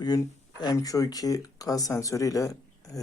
Bugün MQ2 gaz sensörüyle e,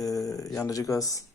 yanıcı gaz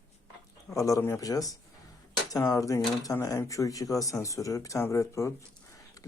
alarm yapacağız. Bir tane Arduino, bir tane MQ2 gaz sensörü, bir tane breadboard,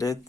LED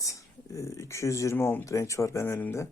e, 220 ohm direnç var benim elimde.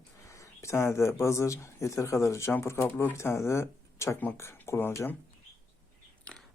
Bir tane de buzzer, yeter kadar jumper kablo, bir tane de çakmak kullanacağım.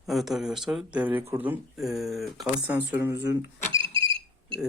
Evet arkadaşlar devreyi kurdum. E, gaz sensörümüzün e,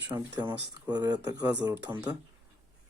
şu an bir temaslık var veyahut da gaz var ortamda.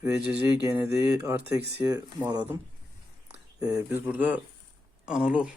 VCC'yi GND'yi artı eksiye bağladım. Ee, biz burada analog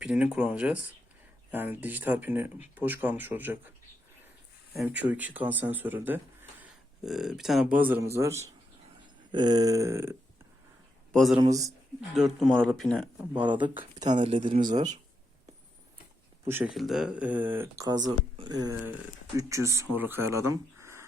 pilini kullanacağız. Yani dijital pini boş kalmış olacak. MQ2 kan sensöründe. Ee, bir tane buzzer'ımız var. Ee, buzzer'ımız 4 numaralı pine bağladık. Bir tane ledimiz var. Bu şekilde e, gazı e, 300 olarak ayarladım.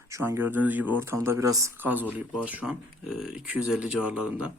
Şu an gördüğünüz gibi ortamda biraz gaz oluyor var şu an. E, 250 civarlarında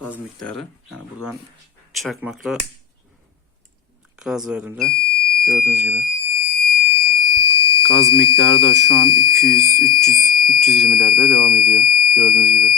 gaz miktarı. Yani buradan çakmakla gaz verdim de gördüğünüz gibi. Gaz miktarı da şu an 200, 300, 320'lerde devam ediyor. Gördüğünüz gibi.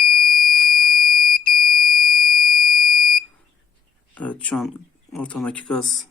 Evet şu an ortamdaki gaz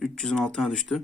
300'ün altına düştü.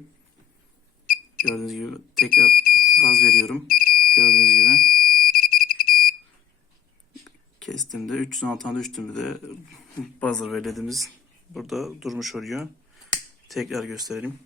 Gördüğünüz gibi tekrar gaz veriyorum. Gördüğünüz gibi. Kestim de 300'ün altına düştüm de buzzer ve ledimiz burada durmuş oluyor. Tekrar gösterelim.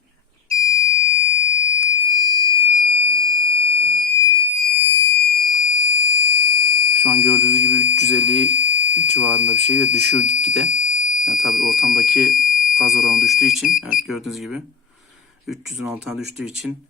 Şu an gördüğünüz gibi 350 civarında bir şey ve düşüyor gitgide. Yani tabii ortamdaki gaz oranı düştüğü için evet gördüğünüz gibi 300'ün altına düştüğü için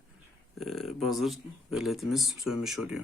buzzer ve ledimiz sönmüş oluyor.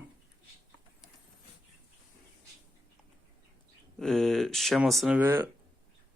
E, şemasını ve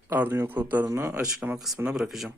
Arduino kodlarını açıklama kısmına bırakacağım.